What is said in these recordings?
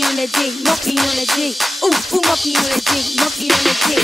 the D, monkey on the D. Ooh, ooh, monkey on the D, monkey on the D.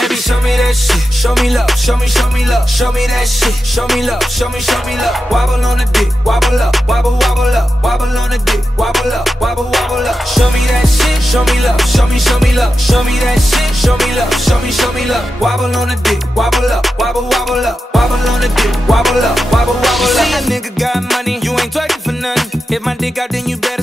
Baby, show me that shit. Show me love. Show me, show me love. Show me that shit. Show me love. Show me, show me love. Wobble on the dick. Wobble up. Wobble, wobble up. Wobble on the dick. Wobble up. Wobble, wobble up. Show me that shit. Show me love. Show me, show me love. Show me that shit. Show me love. Show me, show me love. Wobble on the dick. Wobble up. Wobble, wobble up. Wobble on the dick. Wobble up. Wobble, wobble up. See a nigga got money. You ain't twerking for nothing. Hit my dick out, then you better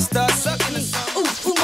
start sucking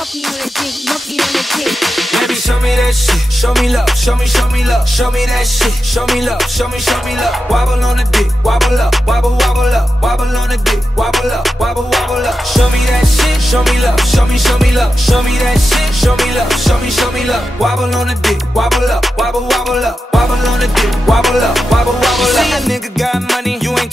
it. Ooh, ooh, monkey on the D, monkey on the D. Baby, show me that shit. Show me love. Show me, show me love. Show me that shit. Show me love. Show me, show me love. Wobble on the dick. Wobble up. Wobble, wobble up. Wobble on the dick. Wobble up. Wobble, wobble up. Show me that shit. Show me love. Show me, show me love. Show me that shit. Show me love. Show me, show me love. Wobble on the dick. Wobble up. Wobble, wobble up. Wobble on the dick. Wobble up. Wobble, wobble up. See a nigga got money. You ain't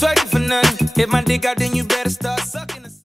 twerking for nothing. Hit my dick out, then you better start sucking.